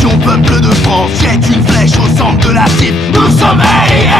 peuple de France jette une flèche au centre de la cible. Nous sommes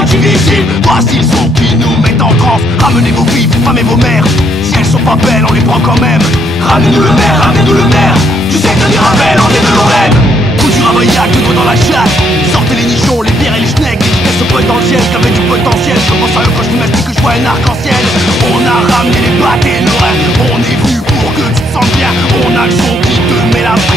indivisibles. Voici le son qui nous met en transe. Ramenez vos filles, vos femmes et vos mères. Si elles sont pas belles, on les prend quand même. Ramenez-nous le maire, ramenez-nous le maire. Tu sais tenir un bel, on est de Lorraine. Coup du ravaillac, tout dans la chatte. Sortez les nichons, les pierres et les schnecks. Qu'est-ce que dans le ciel, du potentiel. Je pense à eux quand je mastique, que je vois un arc-en-ciel. On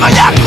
como